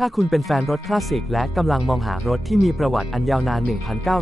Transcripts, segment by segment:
ถ้าคุณเป็นแฟนรถคลาสสิกและกำลังมองหารถที่มีประวัติอันยาวนาน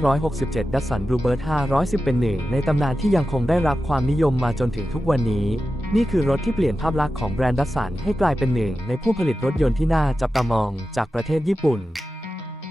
1,967ดัสสันบลูเบิร์ต510 เป็นหนึ่งในตำนานที่ยังคงได้รับความนิยมมาจนถึงทุกวันนี้ นี่คือรถที่เปลี่ยนภาพลักษณ์ของแบรนด์ดัสสันให้กลายเป็นหนึ่งในผู้ผลิตรถยนต์ที่น่าจับตามองจากประเทศญี่ปุ่น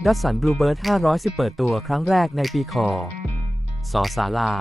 ดัสสันบลูเบิร์ต510 เปิดตัวครั้งแรกในปีคสศาลา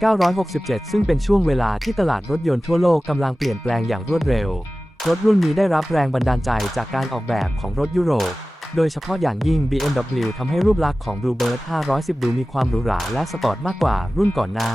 1967 ซึ่งเป็นช่วงเวลาที่ตลาดรถยนต์ทั่วโลกกำลังเปลี่ยนแปลงอย่างรวดเร็ว รถรุ่นนี้ได้รับแรงบันดาลใจจากการออกแบบของรถยุโรป โดยเฉพาะอย่างยิ่ง BMW ทำให้รูปลักษณ์ของ Bluebird 510 ดูมีความหรูหราและสปอร์ตมากกว่ารุ่นก่อนหน้า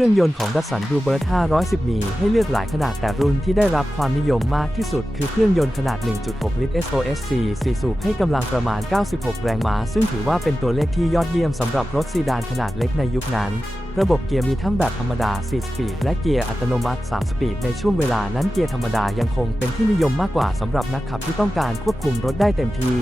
เครื่องยนต์ของ Datsun Bluebird 510 มีให้เลือกหลายขนาดแต่รุ่นที่ได้รับความนิยมมากที่สุด คือเครื่องยนต์ขนาด 1.6 ลิตร SOSC 4 สูบให้กำลังประมาณ 96 แรงม้า ซึ่งถือว่าเป็นตัวเลขที่ยอดเยี่ยมสำหรับรถซีดานขนาดเล็กในยุคนั้น ระบบเกียร์มีทั้งแบบธรรมดา 4 สปีด และเกียร์อัตโนมัติ 3 สปีด ในช่วงเวลานั้นเกียร์ธรรมดายังคงเป็นที่นิยมมากกว่าสำหรับนักขับที่ต้องการควบคุมรถได้เต็มที่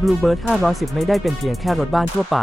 Bluebird 510 ไม่ได้เป็นเพียงแค่รถบ้านทั่วไป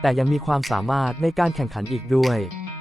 แต่ยังมีความสามารถในการแข่งขันอีกด้วย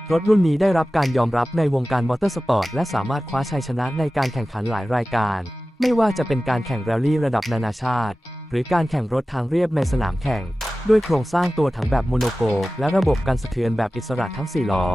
รถรุ่นนี้ได้รับการยอมรับในวงการมอเตอร์สปอร์ตและสามารถคว้าชัยชนะในการแข่งขันหลายรายการ ไม่ว่าจะเป็นการแข่งแรลลี่ระดับนานาชาติ หรือการแข่งรถทางเรียบในสนามแข่ง ด้วยโครงสร้างตัวถังแบบโมโนโกและระบบการสะเทือนแบบอิสระทั้ง 4 ล้อ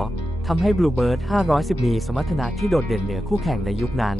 ทำให้ Bluebird 510 มีสมรรถนะที่โดดเด่นเหนือคู่แข่งในยุคนั้น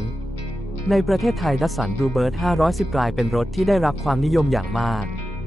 ในประเทศไทยดัสสัน Bluebird 510 กลายเป็นรถที่ได้รับความนิยมอย่างมาก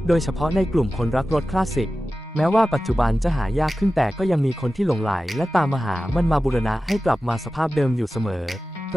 โดยเฉพาะในกลุ่มคนรักรถคลาสสิก แม้ว่าปัจจุบันจะหายากขึ้นแต่ก็ยังมีคนที่หลงไหล และตามมาหามันมาบูรณะให้กลับมาสภาพเดิมอยู่เสมอ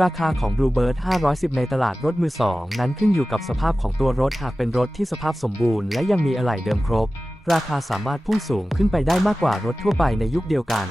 ราคาของ Bluebird 510 ในตลาดรถมือสองนั้นขึ้นอยู่กับสภาพของตัวรถหากเป็นรถที่สภาพสมบูรณ์และยังมีอะไหล่เดิมครบ ราคาสามารถพุ่งสูงขึ้นไปได้มากกว่ารถทั่วไปในยุคเดียวกัน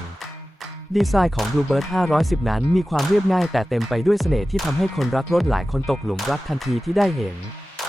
ดีไซน์ของ Bluebird 510 นั้นมีความเรียบง่ายแต่เต็มไปด้วยเสน่ห์ที่ทำให้คนรักรถหลายคนตกหลุมรักทันทีที่ได้เห็น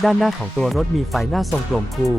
ด้านหน้าของตัวรถมีไฟหน้าทรงกลมคู่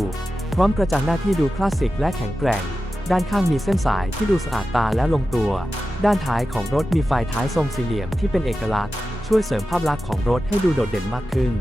พร้อมกระจังหน้าที่ดูคลาสสิกและแข็งแกร่ง ด้านข้างมีเส้นสายที่ดูสะอาดตาและลงตัว ด้านท้ายของรถมีไฟท้ายทรงสี่เหลี่ยมที่เป็นเอกลักษณ์ ช่วยเสริมภาพลักษณ์ของรถให้ดูโดดเด่นมากขึ้น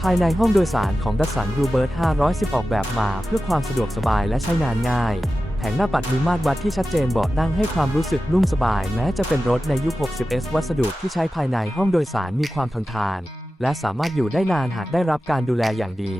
ภายในห้องโดยสารของดัสสัน Bluebird 510 ออกแบบมาเพื่อความสะดวกสบายและใช้งานง่าย แผงหน้าปัดมีมาตรวัดที่ชัดเจนเบาะนั่งให้ความรู้สึกนุ่มสบาย แม้จะเป็นรถในยุค 60s วัสดุที่ใช้ภายในห้องโดยสารมีความทนทาน และสามารถอยู่ได้นานหากได้รับการดูแลอย่างดี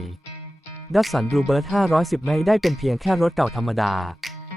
ดัสสัน Bluebird 510 ไม่ได้เป็นเพียงแค่รถเก่าธรรมดา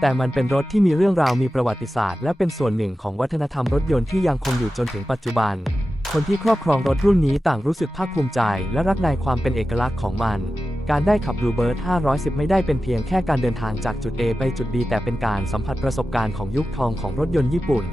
แต่มันเป็นรถที่มีเรื่องราวมีประวัติศาสตร์ และเป็นส่วนหนึ่งของวัฒนธรรมรถยนต์ที่ยังคงอยู่จนถึงปัจจุบัน คนที่ครอบครองรถรุ่นนี้ต่างรู้สึกภาคภูมิใจ และรักในความเป็นเอกลักษณ์ของมัน การได้ขับ Bluebird 510 ไม่ได้เป็นเพียงแค่การเดินทางจากจุด A ไปจุด B แต่เป็นการสัมผัสประสบการณ์ของยุคทองของรถยนต์ญี่ปุ่น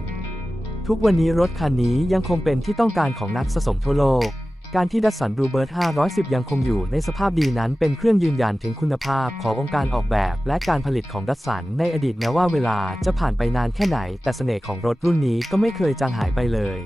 ทุกวันนี้รถคันนี้ยังคงเป็นที่ต้องการของนักสะสมทั่วโลก การที่ดัสสันบลูเบิร์ด510 ยังคงอยู่ในสภาพดีนั้นเป็นเครื่องยืนยันถึงคุณภาพขององค์การออกแบบ และการผลิตของดัสสันในอดีตแม้ว่าเวลาจะผ่านไปนานแค่ไหน แต่เสน่ห์ของรถรุ่นนี้ก็ไม่เคยจางหายไปเลย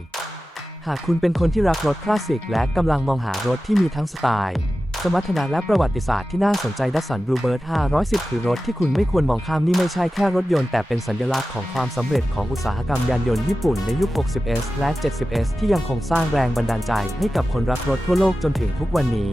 หากคุณเป็นคนที่รักรถคลาสสิกและกำลังมองหารถที่มีทั้งสไตล์ สมรรถนะและประวัติศาสตร์ที่น่าสนใจดัสสันบลูเบิร์ด510 คือรถที่คุณไม่ควรมองข้ามนี่ไม่ใช่แค่รถยนต์แต่เป็นสัญลักษณ์ของความสำเร็จของอุตสาหกรรมยานยนต์ญี่ปุ่นในยุค 60s และ 70s ที่ยังคงสร้างแรงบันดาลใจให้กับคนรักรถทั่วโลกจนถึงทุกวันนี้